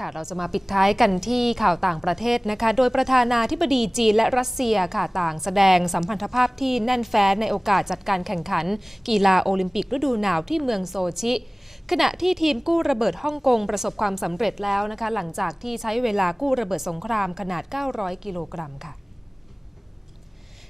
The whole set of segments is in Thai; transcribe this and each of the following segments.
ค่ะเราจะมาปิดท้ายกันที่ข่าวต่างประเทศนะคะ โดยประธานาธิบดีจีนและรัสเซียค่ะต่างแสดงสัมพันธภาพที่แน่นแฟ้นในโอกาสจัดการแข่งขัน กีฬาโอลิมปิกฤดูหนาวที่เมืองโซชิขณะที่ทีมกู้ระเบิดฮ่องกงประสบความสำเร็จแล้วนะคะ หลังจากที่ใช้เวลากู้ระเบิดสงครามขนาด 900 กิโลกรัมค่ะ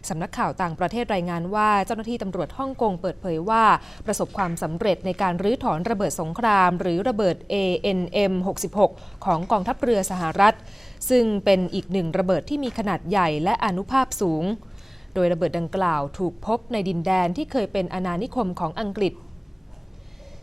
สำนักข่าวต่างประเทศรายงานว่าเจ้าหน้าที่ตำรวจฮ่องกงเปิดเผยว่า ประสบความสำเร็จในการรื้อถอนระเบิดสงคราม หรือระเบิด ANM 66 ของกองทัพเรือสหรัฐ ซึ่งเป็นอีกหนึ่งระเบิดที่มีขนาดใหญ่และอนุภาพสูง โดยระเบิดดังกล่าวถูกพบในดินแดนที่เคยเป็นอาณานิคมของอังกฤษ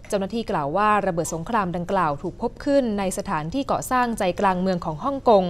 เจ้าหน้าที่กล่าวว่าระเบิดสงครามดังกล่าวถูกพบขึ้นในสถานที่ก่อสร้างใจกลางเมืองของฮ่องกง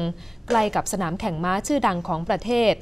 ใกล้กับสนามแข่งม้าชื่อดังของประเทศ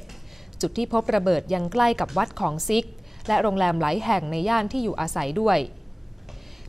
จุดที่พบระเบิดยังใกล้กับวัดของซิก และโรงแรมหลายแห่งในย่านที่อยู่อาศัยด้วย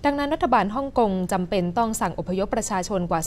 ดังนั้นรัฐบาลฮ่องกงจำเป็นต้องสั่งอพยพประชาชนกว่า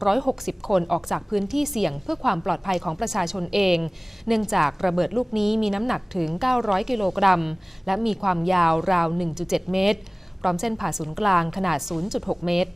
2,260 คนออกจากพื้นที่เสี่ยงเพื่อความปลอดภัยของประชาชนเอง เนื่องจากระเบิดลูกนี้มีน้ำหนักถึง 900 กิโลกรัม และมีความยาวราว 1.7 เมตร พร้อมเส้นผ่าศูนย์กลางขนาด 0.6 เมตร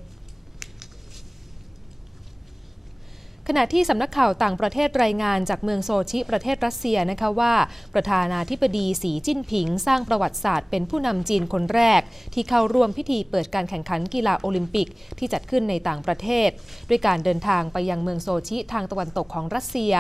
ขณะที่สำนักข่าวต่างประเทศรายงานจากเมืองโซชิประเทศรัสเซียนะคะว่า ประธานาธิบดีสีจิ้นผิง สร้างประวัติศาสตร์เป็นผู้นำจีนคนแรก ที่เข้าร่วมพิธีเปิดการแข่งขันกีฬาโอลิมปิกที่จัดขึ้นในต่างประเทศ ด้วยการเดินทางไปยังเมืองโซชิทางตะวันตกของรัสเซีย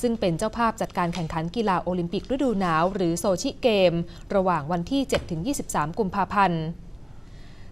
ซึ่งเป็นเจ้าภาพจัดการแข่งขันกีฬาโอลิมปิกฤดูหนาว หรือโซชิเกม ระหว่างวันที่ 7-23 กุมภาพันธ์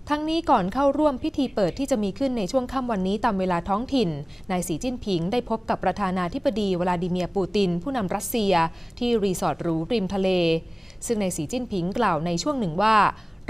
ทั้งนี้ก่อนเข้าร่วมพิธีเปิดที่จะมีขึ้นในช่วงค่ำวันนี้ตามเวลาท้องถิ่น นายสีจิ้นผิงได้พบกับประธานาธิบดีวลาดิเมียร์ปูติน ผู้นำรัสเซีย ที่รีสอร์ทหรูริมทะเล ซึ่งนายสีจิ้นผิงกล่าวในช่วงหนึ่งว่า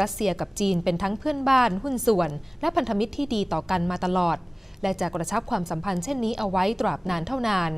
รัสเซียกับจีนเป็นทั้งเพื่อนบ้านหุ้นส่วน และพันธมิตรที่ดีต่อกันมาตลอด และจะกระชับความสัมพันธ์เช่นนี้เอาไว้ตราบนานเท่านาน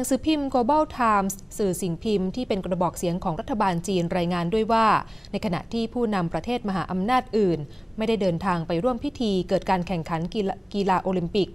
นังสือพิมพ์ Global Times สื่อสิ่งพิมพ์ที่เป็นกระบอกเสียงของรัฐบาลจีนรายงานด้วยว่า ในขณะที่ผู้นำประเทศมหาอำนาจอื่น ไม่ได้เดินทางไปร่วมพิธีเกิดการแข่งขันกีฬากีฬาโอลิมปิก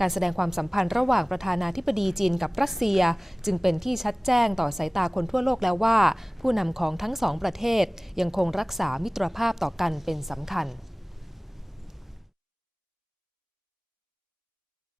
การแสดงความสัมพันธ์ระหว่างประธานาธิบดีจีนกับรัสเซีย จึงเป็นที่ชัดแจ้งต่อสายตาคนทั่วโลกแล้วว่า ผู้นำของทั้งสองประเทศยังคงรักษามิตรภาพต่อกันเป็นสำคัญ